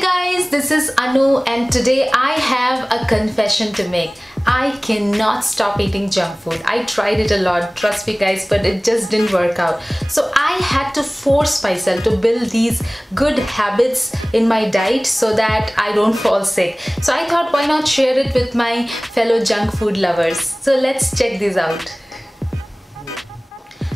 guys, this is Anu and today I have a confession to make. I cannot stop eating junk food. I tried it a lot, trust me guys, but it just didn't work out. So I had to force myself to build these good habits in my diet so that I don't fall sick. So I thought why not share it with my fellow junk food lovers. So let's check this out.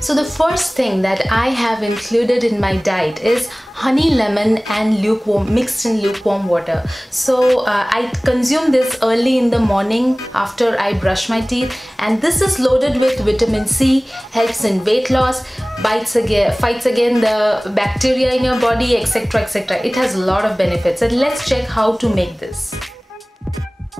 So the first thing that I have included in my diet is honey lemon and lukewarm mixed in lukewarm water. So uh, I consume this early in the morning after I brush my teeth and this is loaded with vitamin C, helps in weight loss, bites again, fights again the bacteria in your body etc etc. It has a lot of benefits and let's check how to make this.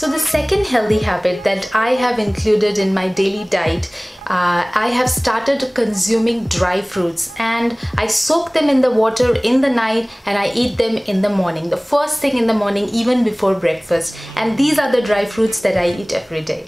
So the second healthy habit that I have included in my daily diet, uh, I have started consuming dry fruits and I soak them in the water in the night and I eat them in the morning. The first thing in the morning even before breakfast and these are the dry fruits that I eat every day.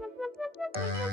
Thank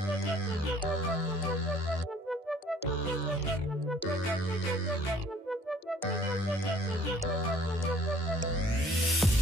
you.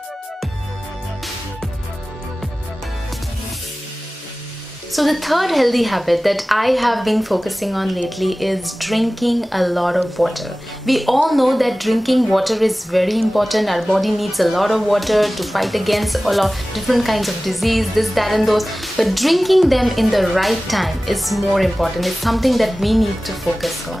So the third healthy habit that I have been focusing on lately is drinking a lot of water. We all know that drinking water is very important. Our body needs a lot of water to fight against all of different kinds of disease, this, that and those. But drinking them in the right time is more important. It's something that we need to focus on.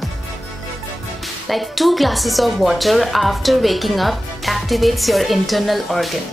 Like two glasses of water after waking up activates your internal organ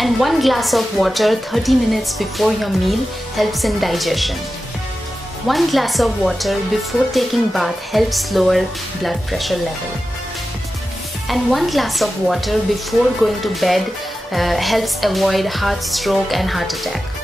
and one glass of water 30 minutes before your meal helps in digestion. One glass of water before taking bath helps lower blood pressure level. And one glass of water before going to bed uh, helps avoid heart stroke and heart attack.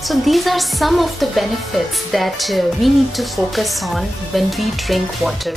So these are some of the benefits that uh, we need to focus on when we drink water.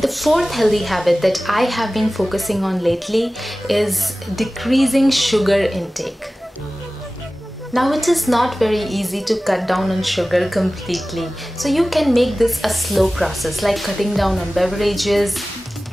The fourth healthy habit that I have been focusing on lately is decreasing sugar intake. Now it is not very easy to cut down on sugar completely. So you can make this a slow process like cutting down on beverages,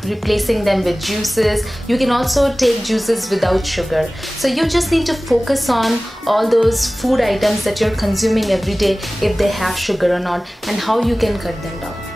replacing them with juices. You can also take juices without sugar. So you just need to focus on all those food items that you're consuming every day if they have sugar or not and how you can cut them down.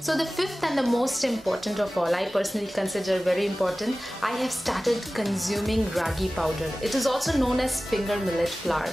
So the fifth and the most important of all, I personally consider very important, I have started consuming ragi powder. It is also known as finger millet flour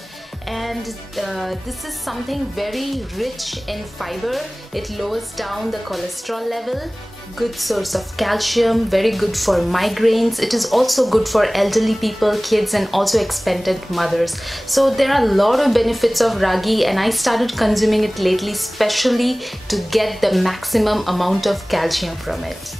and uh, this is something very rich in fiber. It lowers down the cholesterol level good source of calcium very good for migraines it is also good for elderly people kids and also expectant mothers so there are a lot of benefits of ragi and i started consuming it lately especially to get the maximum amount of calcium from it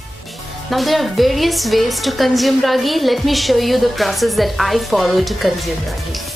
Now there are various ways to consume ragi. Let me show you the process that I follow to consume ragi.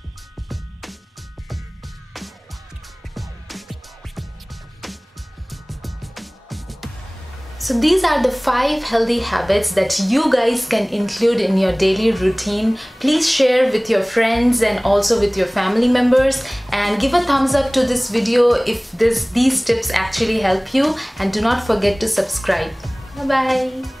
So these are the five healthy habits that you guys can include in your daily routine. Please share with your friends and also with your family members and give a thumbs up to this video if this, these tips actually help you and do not forget to subscribe. Bye bye.